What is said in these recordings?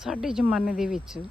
ਸਾਡੇ ਜ਼ਮਾਨੇ ਦੇ ਵਿੱਚ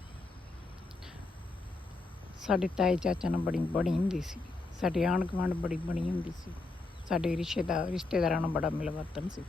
ਸਾਡੇ ਤਾਏ ਚਾਚਾ ਨਾਲ ਬੜੀ ਬਣੀ ਹੁੰਦੀ ਸੀ। ਸਾਡੇ ਆਂਢ ਗੁਆਂਢ ਬੜੀ ਬਣੀ ਹੁੰਦੀ ਸੀ। ਸਾਡੇ ਰਿਸ਼ਤੇਦਾਰ, ਰਿਸ਼ਤੇਦਾਰਾਂ ਨਾਲ ਬੜਾ ਮਿਲਵਰਤਨ ਸੀ।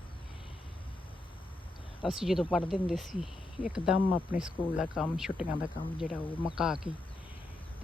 ਅਸੀਂ ਜਦੋਂ ਪੜ੍ਹਦੇ ਹੁੰਦੇ ਸੀ, ਇੱਕਦਮ ਆਪਣੇ ਸਕੂਲ ਦਾ ਕੰਮ, ਛੁੱਟੀਆਂ ਦਾ ਕੰਮ ਜਿਹੜਾ ਉਹ ਮਕਾ ਕੇ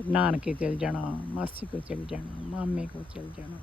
ਨਾਨਕੇ ਚਲ ਜਾਣਾ, ਮਾਸੀ ਕੋਲ ਚਲ ਜਾਣਾ, ਮਾਮੇ ਕੋਲ ਚਲ ਜਾਣਾ।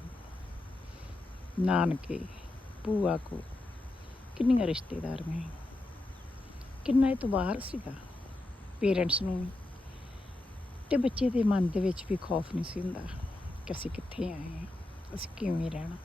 ਨਾਨਕੇ, ਭੂਆ ਕੋ ਕਿੰਨੀਆਂ ਰਿਸ਼ਤੇਦਾਰ ਨੇ ਕਿੰਨਾ ਇਤਬਾਰ ਸੀਗਾ ਪੇਰੈਂਟਸ ਨੂੰ ਵੀ। ਤੇ ਬੱਚੇ ਦੇ ਮਨ ਦੇ ਵਿੱਚ ਵੀ ਖੌਫ ਨਹੀਂ ਸੀ ਹੁੰਦਾ ਕਿ ਅਸੀਂ ਕਿੱਥੇ ਆਏ ਹਾਂ, ਅਸੀਂ ਕਿਵੇਂ ਰਹਿਣਾ।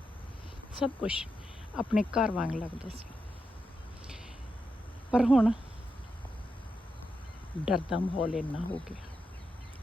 ਸਭ ਕੁਝ ਆਪਣੇ ਘਰ ਵਾਂਗ ਲੱਗਦਾ ਸੀ। ਪਰ ਹੁਣ ਡਰ ਦਾ ਮਾਹੌਲ ਇੰਨਾ ਹੋ ਗਿਆ,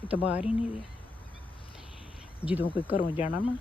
ਇਤਬਾਰ ਹੀ ਨਹੀਂ ਰਿਹਾ। ਜਦੋਂ ਕੋਈ ਘਰੋਂ ਜਾਣਾ ਨਾ,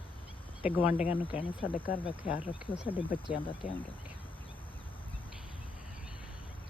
ਤੇ ਗਵਾਂਢੀਆਂ ਨੂੰ ਕਹਿਣਾ, ਸਾਡੇ ਘਰ ਦਾ ਖਿਆਲ ਰੱਖਿਓ, ਸਾਡੇ ਬੱਚਿਆਂ ਦਾ ਧਿਆਨ ਰੱਖਿਓ।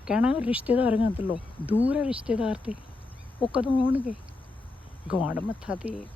ਕਹਿਣਾ ਰਿਸ਼ਤੇਦਾਰੀਆਂ ਤੋਂ ਲੋ ਦੂਰ ਹੈ ਰਿਸ਼ਤੇਦਾਰ ਤੇ। ਉਹ ਕਦੋਂ ਆਉਣਗੇ? ਗਵਾਂਢ ਮੱਥਾ ਤੇ।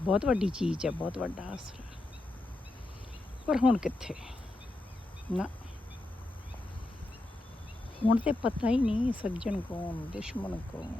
ਬਹੁਤ ਵੱਡੀ ਚੀਜ਼ ਹੈ ਬਹੁਤ ਵੱਡਾ ਆਸਰਾ। ਪਰ ਹੁਣ ਕਿੱਥੇ? ਨਾ। ਹੁਣ ਤੇ ਪਤਾ ਹੀ ਨਹੀਂ ਸੱਜਣ ਕੌਣ, ਦੁਸ਼ਮਣ ਕੌਣ।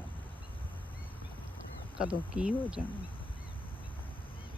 ਕਦੋਂ ਕੀ ਹੋ ਜਾਣਾ?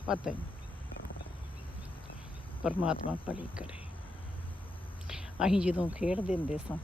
ਪਤਾ ਹੀ ਨਹੀਂ। ਪਰਮਾਤਮਾ ਭਲੀ ਕਰੇ। ਅਸੀਂ ਜਦੋਂ ਖੇਡਦੇ ਹੁੰਦੇ ਸਾਂ,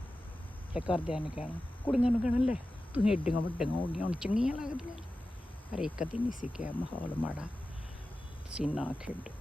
ਤੇ ਘਰਦਿਆਂ ਨੇ ਕਹਿਣਾ, ਕੁੜੀਆਂ ਨੂੰ ਕਹਿਣਾ, ਲੈ, ਤੁਸੀਂ ਏਡੀਆਂ ਵੱਡੀਆਂ ਹੋ ਗਈਆਂ, ਹੁਣ ਚੰਗੀਆਂ ਲੱਗਦੀਆਂ ਨੇ। ਪਰ ਇੱਕ ਕਦੀ ਨਹੀਂ ਸੀ ਕਿਹਾ, ਮਾਹੌਲ ਮਾੜਾ, ਤੁਸੀਂ ਨਾ ਖੇਡੋ।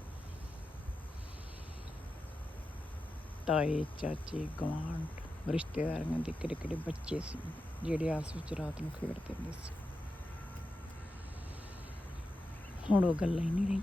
ਤਾਏ, ਚਾਚੇ ਗਵਾਂਢ ਰਿਸ਼ਤੇਦਾਰਾਂ ਦੇ ਕਿਹੜੇ ਕਿਹੜੇ ਬੱਚੇ ਸੀ, ਜਿਹੜੇ ਆਸ ਵਿੱਚ ਰਾਤ ਨੂੰ ਖੇਡਦੇ ਹੁੰਦੇ ਸੀ। ਹੁਣ ਉਹ ਗੱਲਾਂ ਹੀ ਨਹੀਂ ਰਹੀਆਂ।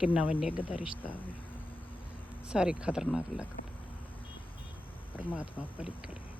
ਕਿੰਨਾ ਵੀ ਨਿੱਘ ਦਾ ਰਿਸ਼ਤਾ ਹੋਵੇ ਸਾਰੇ ਖਤਰਨਾਕ ਲੱਗਦੇ। ਪਰਮਾਤਮਾ ਭਲੀ ਕਰੇ